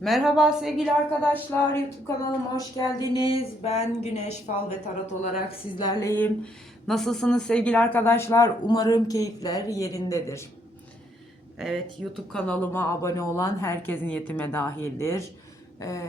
Merhaba sevgili arkadaşlar, YouTube kanalıma hoş geldiniz. Ben Güneş Fal ve Tarot olarak sizlerleyim. Nasılsınız sevgili arkadaşlar? Umarım keyifler yerindedir. Evet, YouTube kanalıma abone olan herkes niyetime dahildir. Ee,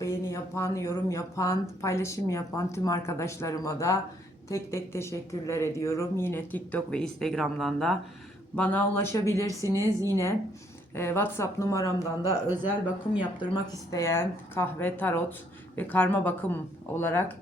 beğeni yapan, yorum yapan, paylaşım yapan tüm arkadaşlarıma da tek tek teşekkürler ediyorum. Yine TikTok ve Instagram'dan da bana ulaşabilirsiniz. Yine WhatsApp numaramdan da özel bakım yaptırmak isteyen kahve, tarot ve karma bakım olarak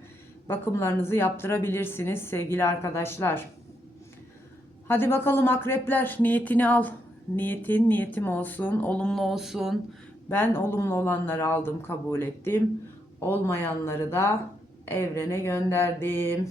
bakımlarınızı yaptırabilirsiniz sevgili arkadaşlar. Hadi bakalım akrepler niyetini al. Niyetin niyetim olsun, olumlu olsun. Ben olumlu olanları aldım, kabul ettim. Olmayanları da evrene gönderdim.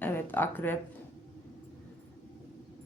Evet akrep.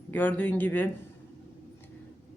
Gördüğün gibi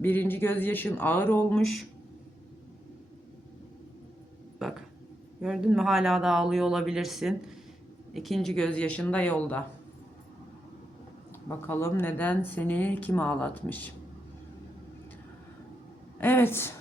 birinci gözyaşın ağır olmuş. Bak gördün mü hala da ağlıyor olabilirsin. İkinci gözyaşın da yolda. Bakalım neden seni kim ağlatmış? Evet.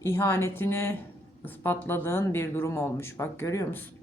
İhanetini ispatladığın bir durum olmuş. Bak görüyor musun?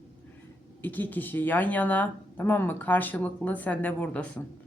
İki kişi yan yana tamam mı? Karşılıklı sen de buradasın.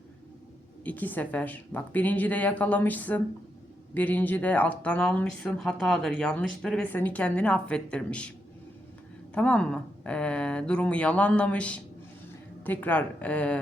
İki sefer. Bak birinci de yakalamışsın. Birinci de alttan almışsın. Hatadır, yanlıştır ve seni kendini affettirmiş. Tamam mı? Ee, durumu yalanlamış. Tekrar ee,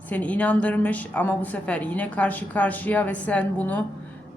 seni inandırmış ama bu sefer yine karşı karşıya ve sen bunu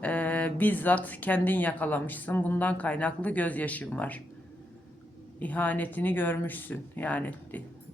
e, bizzat kendin yakalamışsın. Bundan kaynaklı gözyaşın var. İhanetini görmüşsün. Yani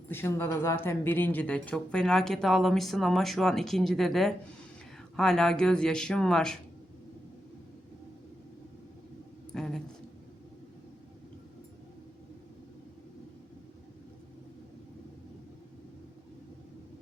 dışında da zaten birinci de çok felaket ağlamışsın ama şu an ikincide de hala gözyaşın var. Evet.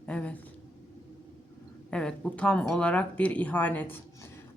Evet. Evet bu tam olarak bir ihanet.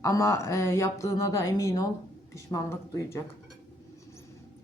Ama e, yaptığına da emin ol pişmanlık duyacak.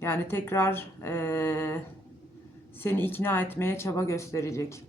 Yani tekrar e, seni ikna etmeye çaba gösterecek.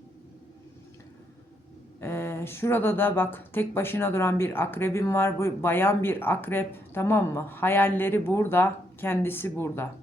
E, şurada da bak tek başına duran bir akrebim var. Bu bayan bir akrep tamam mı? Hayalleri burada, kendisi burada.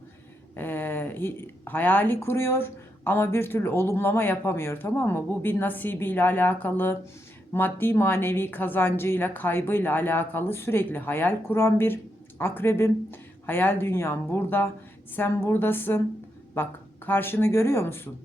E, hayali kuruyor ama bir türlü olumlama yapamıyor tamam mı? Bu bir nasibiyle alakalı maddi manevi kazancıyla kaybıyla alakalı sürekli hayal kuran bir akrebim. Hayal dünyam burada. Sen buradasın. Bak karşını görüyor musun?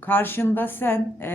Karşında sen e,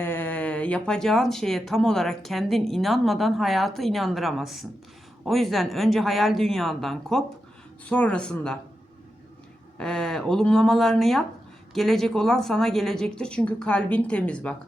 yapacağın şeye tam olarak kendin inanmadan hayatı inandıramazsın. O yüzden önce hayal dünyandan kop. Sonrasında e, olumlamalarını yap. Gelecek olan sana gelecektir. Çünkü kalbin temiz bak.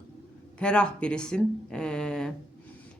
Ferah birisin. Eee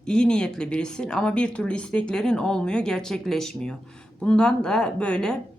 iyi niyetli birisin ama bir türlü isteklerin olmuyor, gerçekleşmiyor. Bundan da böyle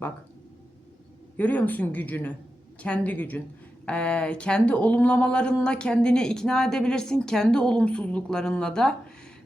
bak görüyor musun gücünü? Kendi gücün. Ee, kendi olumlamalarınla kendini ikna edebilirsin. Kendi olumsuzluklarınla da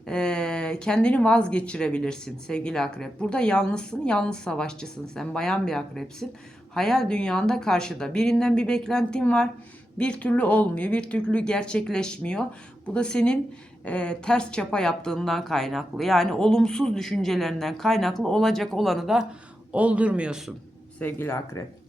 e, kendini vazgeçirebilirsin sevgili akrep. Burada yalnızsın, yalnız savaşçısın sen. Bayan bir akrepsin. Hayal dünyanda karşıda. Birinden bir beklentin var. Bir türlü olmuyor, bir türlü gerçekleşmiyor. Bu da senin e, ters çapa yaptığından kaynaklı. Yani olumsuz düşüncelerinden kaynaklı olacak olanı da oldurmuyorsun sevgili akrep.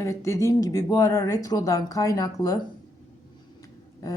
Evet dediğim gibi bu ara retrodan kaynaklı e,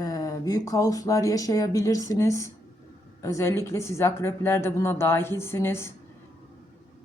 büyük kaoslar yaşayabilirsiniz. Özellikle siz akrepler de buna dahilsiniz.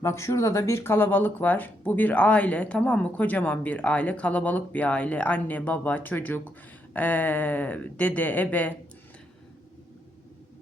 Bak şurada da bir kalabalık var. Bu bir aile tamam mı? Kocaman bir aile. Kalabalık bir aile. Anne, baba, çocuk, ee, dede, ebe,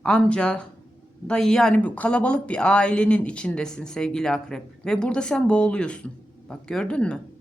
amca, dayı yani kalabalık bir ailenin içindesin sevgili akrep. Ve burada sen boğuluyorsun. Bak gördün mü?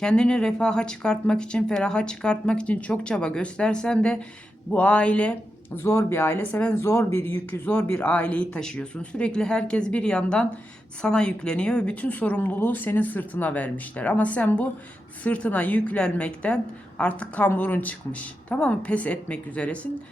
Kendini refaha çıkartmak için, feraha çıkartmak için çok çaba göstersen de bu aile zor bir aile. Seven zor bir yükü, zor bir aileyi taşıyorsun. Sürekli herkes bir yandan sana yükleniyor ve bütün sorumluluğu senin sırtına vermişler. Ama sen bu sırtına yüklenmekten artık kamburun çıkmış. Tamam mı? Pes etmek üzeresin.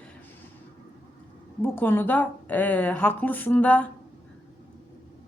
Bu konuda e, haklısın da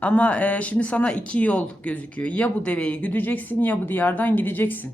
ama e, şimdi sana iki yol gözüküyor. Ya bu deveyi güdeceksin ya bu diyardan gideceksin.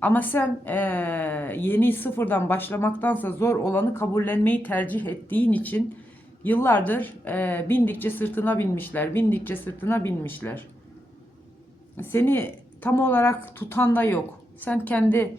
Ama sen eee, yeni sıfırdan başlamaktansa zor olanı kabullenmeyi tercih ettiğin için yıllardır eee, bindikçe sırtına binmişler, bindikçe sırtına binmişler. Seni tam olarak tutan da yok. Sen kendi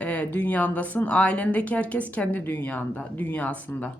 eee, dünyandasın. Ailendeki herkes kendi dünyanda, dünyasında.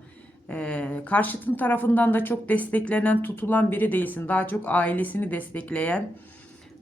Eee karşıtın tarafından da çok desteklenen, tutulan biri değilsin. Daha çok ailesini destekleyen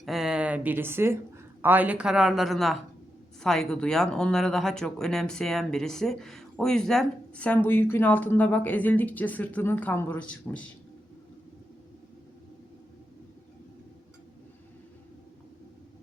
eee, birisi. Aile kararlarına saygı duyan, onları daha çok önemseyen birisi. O yüzden sen bu yükün altında bak ezildikçe sırtının kamburu çıkmış.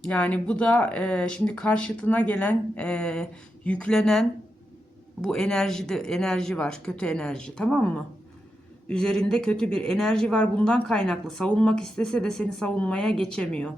Yani bu da eee, şimdi karşıtına gelen eee, yüklenen bu enerjide enerji var, kötü enerji, tamam mı? Üzerinde kötü bir enerji var. Bundan kaynaklı savunmak istese de seni savunmaya geçemiyor.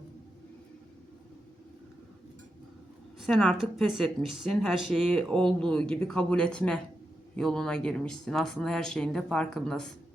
Sen artık pes etmişsin. Her şeyi olduğu gibi kabul etme yoluna girmişsin. Aslında her şeyin de farkındasın.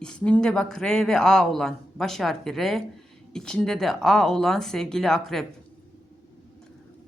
İsminde bak R ve A olan, baş harfi R, içinde de A olan sevgili akrep.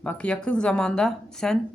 Bak yakın zamanda sen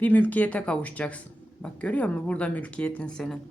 bir mülkiyete kavuşacaksın. Bak görüyor musun? Burada mülkiyetin senin.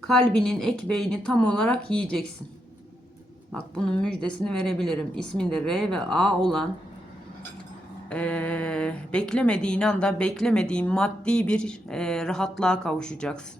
Kalbinin ekmeğini tam olarak yiyeceksin. Bak bunun müjdesini verebilirim. İsminde R ve A olan eee, beklemediğin anda beklemediğin maddi bir eee, rahatlığa kavuşacaksın.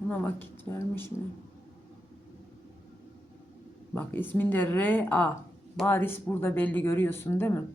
Buna vakit vermiş mi? Bak isminde R A. Bariz burada belli görüyorsun değil mi?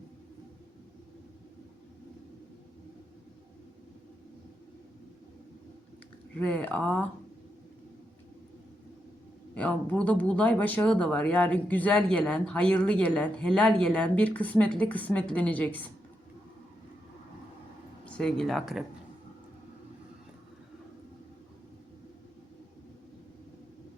R A. Ya burada buğday başağı da var. Yani güzel gelen, hayırlı gelen, helal gelen bir kısmetle kısmetleneceksin. Sevgili akrep.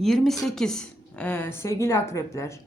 ...28 e, sevgili akrepler...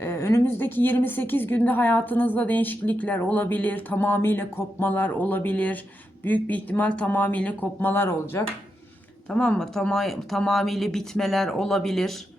e, ...önümüzdeki 28 günde hayatınızda değişiklikler olabilir... ...tamamıyla kopmalar olabilir... ...büyük bir ihtimal tamamıyla kopmalar olacak... ...tamam mı? Tama tamamıyla bitmeler olabilir...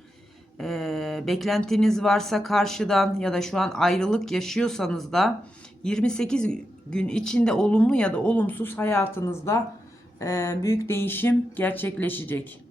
E, beklentiniz varsa karşıdan ya da şu an ayrılık yaşıyorsanız da 28 gün içinde olumlu ya da olumsuz hayatınızda e, büyük değişim gerçekleşecek.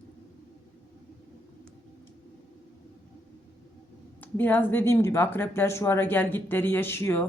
Biraz dediğim gibi akrepler şu ara gelgitleri yaşıyor.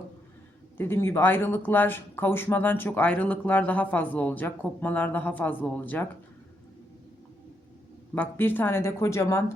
Dediğim gibi ayrılıklar kavuşmadan çok ayrılıklar daha fazla olacak. Kopmalar daha fazla olacak. Bak bir tane de kocaman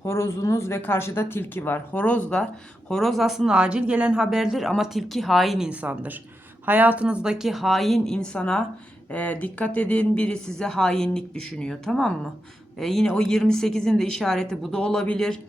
horozunuz ve karşıda tilki var. Horoz da horoz aslında acil gelen haberdir ama tilki hain insandır. Hayatınızdaki hain insana e, dikkat edin. Biri size hainlik düşünüyor tamam mı? E, yine o 28'in de işareti bu da olabilir.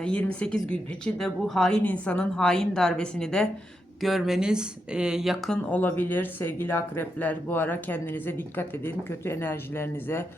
E, 28 gün içinde bu hain insanın hain darbesini de görmeniz e, yakın olabilir sevgili akrepler. Bu ara kendinize dikkat edin. Kötü enerjilerinize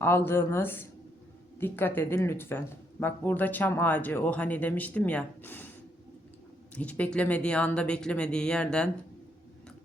aldığınız Dikkat edin lütfen. Bak burada çam ağacı o hani demiştim ya. Hiç beklemediği anda beklemediği yerden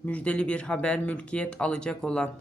müjdeli bir haber mülkiyet alacak olan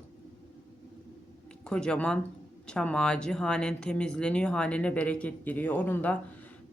kocaman çam ağacı hanen temizleniyor hanene bereket giriyor. Onun da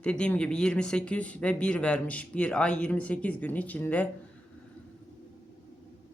dediğim gibi 28 ve 1 vermiş. Bir ay 28 gün içinde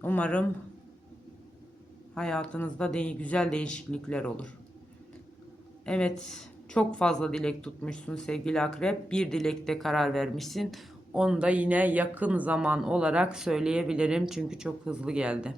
umarım hayatınızda de güzel değişiklikler olur. Evet, çok fazla dilek tutmuşsun sevgili akrep. Bir dilekte karar vermişsin. Onu da yine yakın zaman olarak söyleyebilirim. Çünkü çok hızlı geldi.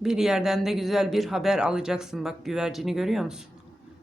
Bir yerden de güzel bir haber alacaksın. Bak güvercini görüyor musun?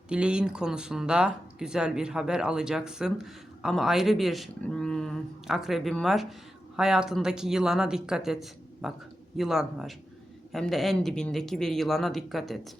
Dileğin konusunda güzel bir haber alacaksın. Ama ayrı bir hmm, akrebim var. Hayatındaki yılana dikkat et. Bak yılan var. Hem de en dibindeki bir yılana dikkat et.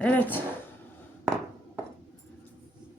Evet.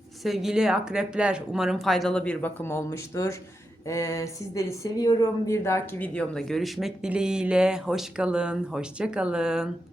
Sevgili akrepler umarım faydalı bir bakım olmuştur. Ee, sizleri seviyorum. Bir dahaki videomda görüşmek dileğiyle. Hoş kalın, hoşça kalın.